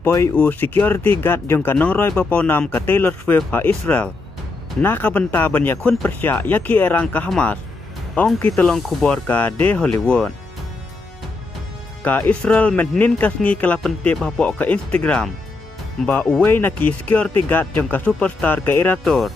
poi u security guard jong ka nong roi baponam ka Taylor Swift ha Israel. Na ka benta banya kun persya yaki erang ka Hamas. Ong kitolong kubor ka de Hollywood. Ka Israel menin kasngi kala pentip hapo ka Instagram. Ba uwe na ki security guard jong ka superstar ka irator.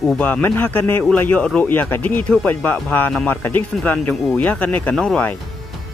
Uba men hakane ulayo ro ya ka jing itu pa ba bha namar ka jing sendran jong u ya kane ka nong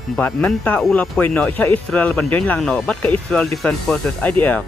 Bat menta ula poi no sya Israel banjoin lang no bat ke Israel Defense Forces IDF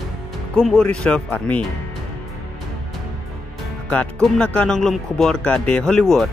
kum u reserve army. Kat kum na kanong lum kubor ka de Hollywood.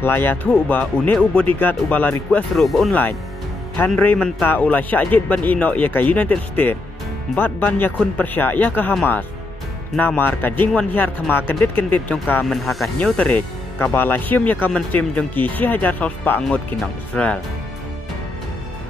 Laya tu uba une u bodyguard uba la request ru ba online. Henry menta ula syajit ban ino ya ka United States. Bat ban ya kun persya ya ka Hamas. Namar ka jingwan hiar thama kendit kendit jongka menhakah nyau terik. Kabala syim ya ka mensim jongki si hajar saus pa angut kinang Israel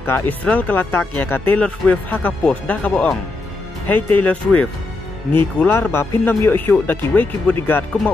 ka Israel kelatak ya ka Taylor Swift haka post dah ka bohong. Hey Taylor Swift, ngi kular ba pinam yo syu da ki ki bodyguard kuma.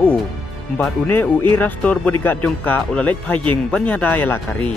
Mbat une u i rastor bodyguard jongka ulalek phajing banya da ya lakari.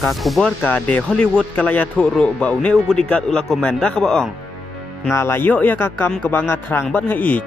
Ka kubor ka de Hollywood kalaya ro ba une u bodyguard ula komen dah ka bohong. Ngalayo ya ka kam ke banga terang bat ngai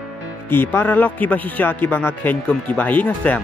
Ki paralok ki basisya ki banga ken kum ki bahayi ngasem.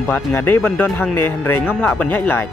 Mbat ngade bandon hang ne henre ngamla banyai lai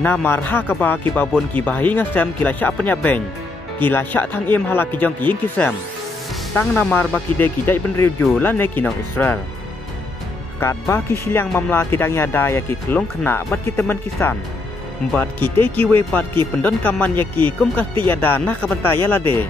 namar ha ka ba ki babon ki bahi nga sem kila sya penya beng. Kila sya thang im hala ki jong ki sem. Tang namar ba ki de ki dai ben riu lan ne ki nong Israel. Kat ba ki silang mamla ki dang ya da ya ki kelong kena bat ki teman kisan bat ki te ki we pat ki pendon kaman ya ki kum ka ti ya da na ka banta ya la de.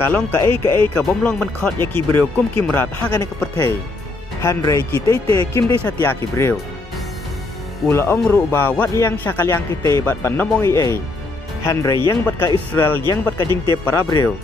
Kalong ka e ka e ka bomlong ban khot ya ki breu kum ki mrat ha ka ne ka perthei. Henry ki te te kim de satya ki breu ula ong ru ba wat yang sakal yang kita bat ban nomong i Henry yang bat ka Israel yang bat ka jing te para breu.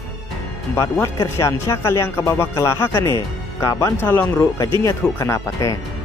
Bat wat kersian sakal yang ka bawah kelah hakane ka ban salong ru ka jing thu kana pateng